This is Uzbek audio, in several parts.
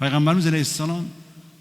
payg'ambarimiz alayhissalom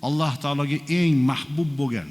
alloh taologa eng mahbub bo'lgan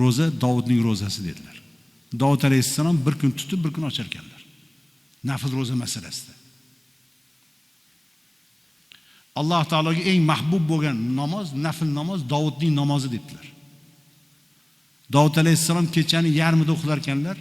ro'za Davudning ro'zasi dedilar. Davud alayhissalom bir kun tutib, bir kun ochar ekanlar. Nafl ro'za masalasida. Alloh taologa eng mahbub bo'lgan namoz, nafl namoz Davudning namozi dedilar. Davud alayhissalom kechani yarmida uxlar ekanlar.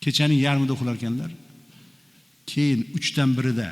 Kechani yarmida uxlar ekanlar. Keyin uchdan birida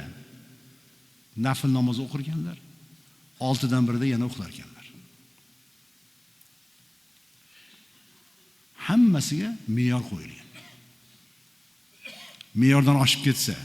nafl namoz o'qirganlar. 6 dan birida yana uxlar ekanlar. Hammasiga me'yor qo'yilgan. Me'yordan oshib ketsa,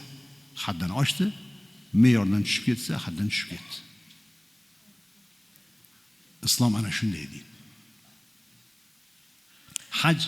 haddan oshdi, me'yordan tushib ketsa, haddan tushib ketdi. Islom ana shunday deydi. Haj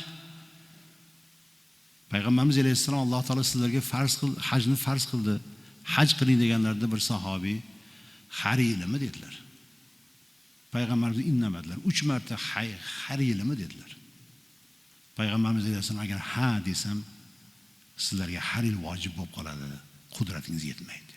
Payg'ambarimiz alayhissalom Alloh taolo sizlarga farz qil, hajni farz qildi. Haj qiling deganlarida bir sahobiy har yilimi dedilar. Payg'ambarimiz indamadilar. uch marta hay har yilimi dedilar. Payg'ambarimiz alayhissalom agar ha desam sizlarga har yil vojib bo'lib qoladi, qudratingiz yetmaydi.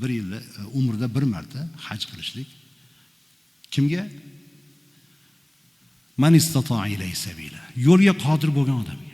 Bir yilda e, umrda bir marta haj qilishlik kimga? Man sabila. Yo'lga qodir bo'lgan odamga.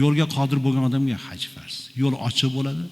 Yo'lga qodir bo'lgan odamga haj farz. Yo'l ochiq bo'ladi.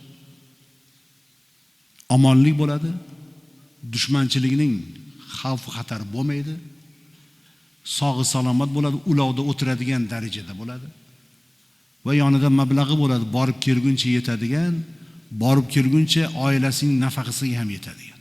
Omonlik bo'ladi. Dushmanchilikning xavf xatari bo'lmaydi. Sog'i salomat bo'ladi, ulovda o'tiradigan darajada bo'ladi. Va yonida mablag'i bo'ladi, borib kelguncha yetadigan, borib kelguncha oilasining nafaqasiga ham yetadigan.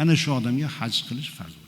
Ana shu odamga haj qilish farz bo'ladi.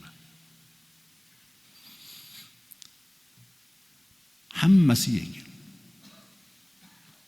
hammasi yengil.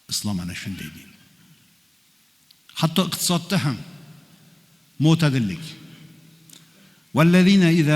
Islom ana shunday din. Hatto iqtisodda ham mo'tadillik. Vallazina idza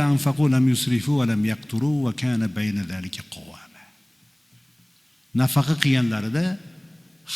yusrifu yaqturu zalika. Nafaqa qilganlarida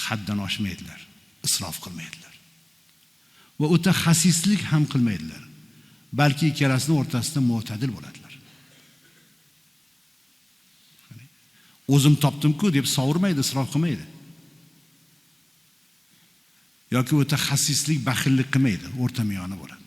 haddan oshmaydilar, isrof qilmaydilar. Va o'ta mutaxassislik ham qilmaydilar. Balki ikkalasini o'rtasida mo'tadil bo'ladilar. O'zim topdim-ku deb sovurmaydi, isrof qilmaydi. Yoki o'ta xasislik, baxillik qilmaydi, o'rtamiyona bo'ladi.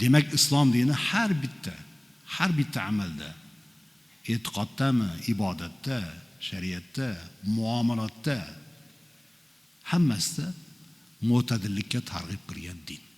Demak, islom dini har bitta, har bitta amalda, e'tiqoddami, ibodatda, shariatda, muomalotda hammasida mo'tadillikka targ'ib qilgan din.